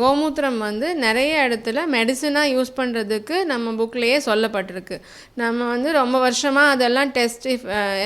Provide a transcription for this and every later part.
கோமூத்திரம் வந்து நிறைய இடத்துல மெடிசனாக யூஸ் பண்ணுறதுக்கு நம்ம புக்லேயே சொல்லப்பட்டிருக்கு. நம்ம வந்து ரொம்ப வருஷமாக அதெல்லாம் டெஸ்ட்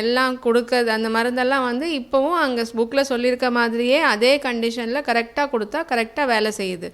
எல்லாம் கொடுக்கறது அந்த மருந்தெல்லாம் வந்து இப்போவும் அங்கே புக்கில் சொல்லியிருக்க மாதிரியே அதே கண்டிஷனில் கரெக்டாக கொடுத்தா கரெக்டாக வேலை செய்யுது.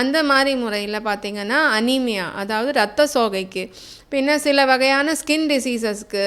அந்த மாதிரி முறையில் பார்த்தீங்கன்னா அனீமியா அதாவது ரத்த சோகைக்கு. பின்ன சில வகையான ஸ்கின் டிசீசஸ்க்கு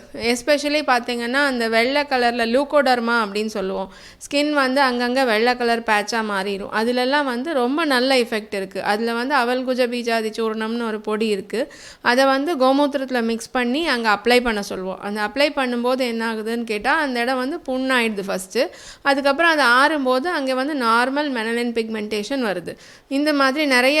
எஸ்பெஷலி பார்த்திங்கன்னா அந்த வெள்ளை கலரில் லூகோடர்மா அப்படின்னு சொல்லுவோம். ஸ்கின் வந்து அங்கங்கே வெள்ளை கலர் பேட்சாக மாறிடும். அதிலெல்லாம் வந்து ரொம்ப நல்ல எஃபெக்ட் இருக்குது அதில் வந்து அவல்குஜ பீஜாதி சூர்ணம்னு ஒரு பொடி இருக்குது அதை வந்து கோமூத்திரத்தில் மிக்ஸ் பண்ணி அங்கே அப்ளை பண்ண சொல்லுவோம் அந்த அப்ளை பண்ணும்போது என்ன ஆகுதுன்னு கேட்டால் அந்த இடம் வந்து புண்ணாயிடுது ஃபஸ்ட்டு அதுக்கப்புறம் அது ஆறும்போது அங்கே வந்து நார்மல் மெனலின் பிக்மெண்டேஷன் வருது. இந்த மாதிரி நிறைய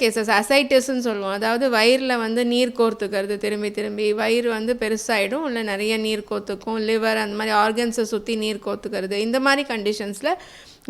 கேசஸ் அசைட்டிஸ்ன்னு சொல்லுவோம் அதாவது வயிறில் வந்து நீர் கோர்த்துக்கிறது திரும்பி திரும்பி. வயிறு வந்து பெருசாகிடும் இல்லை நிறைய நீர் கோத்துக்கும் லிவர் அந்த மாதிரி ஆர்கன்ஸை சுற்றி நீர் கோத்துக்கிறது இந்த மாதிரி கண்டிஷன்ஸில்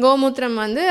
கோமூத்திரம் வந்து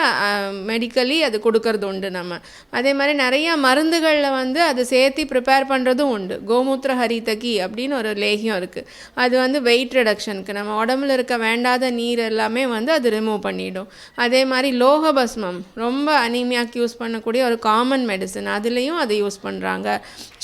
மெடிக்கலி அது கொடுக்கறது உண்டு நம்ம. அதே மாதிரி நிறைய மருந்துகளில் வந்து அது சேர்த்து ப்ரிப்பேர் பண்ணுறதும் உண்டு. கோமூத்திர ஹரிதகி அப்படின்னு ஒரு லேகியம் இருக்குது அது வந்து வெயிட் ரிடக்ஷனுக்கு நம்ம உடம்புல இருக்க வேண்டாத நீர் எல்லாமே வந்து அது ரிமூவ் பண்ணிடும். அதே மாதிரி லோக பஸ்மம் ரொம்ப அனிமியாக்கு யூஸ் பண்ணக்கூடிய ஒரு காமன் மெடிசன் அதுலேயும் அதை யூஸ் பண்ணுறாங்க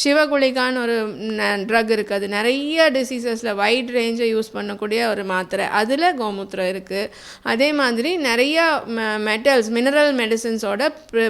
சிவகுலிகான்னு ஒரு ட்ரக் இருக்குது அது நிறைய டிசீசஸில் வைட் ரேஞ்சை யூஸ் பண்ணக்கூடிய ஒரு மாத்திரை. அதில் கோமூத்திரம் இருக்குது அதே மாதிரி நிறைய மெட்டல்ஸ் மினரல் மெடிசின்ஸோட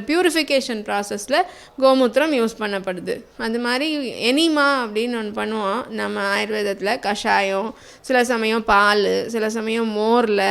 பியூரிஃபிகேஷன் ப்ராசஸில் கோமூத்திரம் யூஸ் பண்ணப்படுது. அது மாதிரி எனிமா அப்படின்னு ஒன்று பண்ணுவோம். நம்ம ஆயுர்வேதத்தில் கஷாயம் சில சமயம் பால் சில சமயம் மோரில்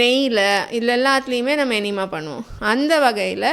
நெய்யில் இதில் எல்லாத்துலேயுமே நம்ம எனிமா பண்ணுவோம். அந்த வகையில்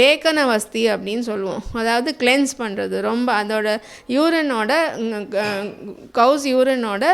லேக்கன வஸ்தி அப்படின்னு சொல்லுவோம். அதாவது கிளென்ஸ் பண்ணுறது ரொம்ப அதோட யூரினோட கவுஸ் யூரினோட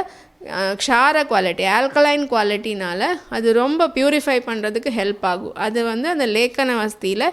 க்ஷார குவாலிட்டி ஆல்கலைன் குவாலிட்டினால் அது ரொம்ப ப்யூரிஃபை பண்ணுறதுக்கு ஹெல்ப் ஆகும். அது வந்து அந்த லேக்கன வசதியில்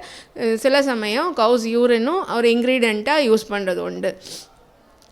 சில சமயம் கவுஸ் யூரினும் ஒரு இன்க்ரீடியண்ட்டாக யூஸ் பண்ணுறது உண்டு.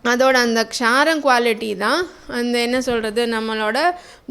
அதோட அந்த க்ஷாரம் குவாலிட்டி தான் அந்த என்ன சொல்கிறது நம்மளோட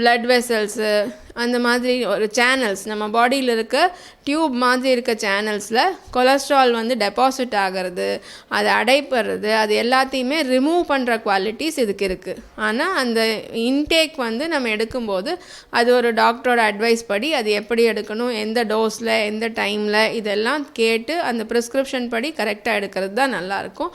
ப்ளட் வெசல்ஸு அந்த மாதிரி ஒரு சேனல்ஸ் நம்ம பாடியில் இருக்க டியூப் மாதிரி இருக்க சேனல்ஸில் கொலஸ்ட்ரால் வந்து டெபாசிட் ஆகிறது அது அடைப்படுறது அது எல்லாத்தையுமே ரிமூவ் பண்ணுற குவாலிட்டிஸ் இதுக்கு இருக்குது ஆனால் அந்த இன்டேக் வந்து நம்ம எடுக்கும்போது அது ஒரு டாக்டரோட அட்வைஸ் படி அது எப்படி எடுக்கணும் எந்த டோஸில் எந்த டைமில் இதெல்லாம் கேட்டு அந்த ப்ரிஸ்கிரிப்ஷன் படி கரெக்டாக எடுக்கிறது தான் நல்லாயிருக்கும்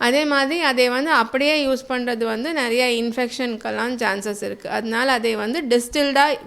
அதே மாதிரி அதை வந்து அப்படியே யூஸ் பண்ணுறது வந்து நிறைய இன்ஃபெக்ஷனுக்கெல்லாம் சான்சஸ் இருக்குது அதனால் அதை வந்து டிஸ்டில்டாக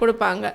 கொடுப்பாங்க.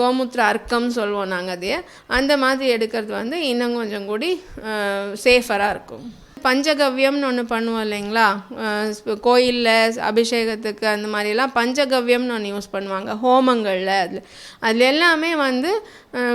கோமூத்திர அர்க்கம் சொல்லுவோம் நாங்கள் அதையே. அந்த மாதிரி எடுக்கிறது வந்து இன்னும் கொஞ்சம் கூடி சேஃபராக இருக்கும். பஞ்சகவ்யம்னு ஒன்று பண்ணுவோம் இல்லைங்களா? கோயிலில் அபிஷேகத்துக்கு அந்த மாதிரிலாம் பஞ்சகவ்யம்னு ஒன்று யூஸ் பண்ணுவாங்க ஹோமங்களில். அதில் அதில் எல்லாமே வந்து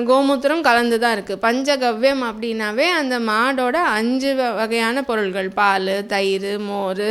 கோமூத்திரம் கலந்து தான் இருக்குது பஞ்சகவ்யம் அப்படின்னாவே அந்த மாடோட அஞ்சு வ- வகையான பொருள்கள் பால் தயிர் மோர்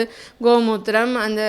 கோமூத்திரம் அந்த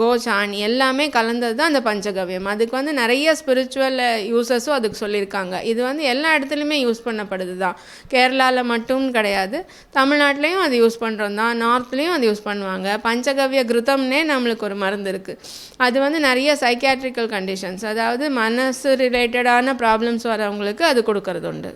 கோசாணி எல்லாமே கலந்தது தான் அந்த பஞ்சகவ்யம். அதுக்கு வந்து நிறைய ஸ்பிரிச்சுவல் யூசஸும் அதுக்கு சொல்லியிருக்காங்க. இது வந்து எல்லா இடத்துலையுமே யூஸ் பண்ணப்படுது தான் கேரளாவில் மட்டும் கிடையாது தமிழ்நாட்டிலையும் அது யூஸ் பண்ணுறோம் தான். நார்த்லேயும் அது யூஸ் பண்ணுவாங்க. பஞ்சகவ்ய கிருத்தம்னே நம்மளுக்கு ஒரு மருந்து இருக்குது அது வந்து நிறைய சைக்கியாட்ரிக்கல் கண்டிஷன்ஸ் அதாவது மனசு ரிலேட்டடான ப்ராப்ளம்ஸ் வரவங்களுக்கு அது கொடுக்கறது உண்டு.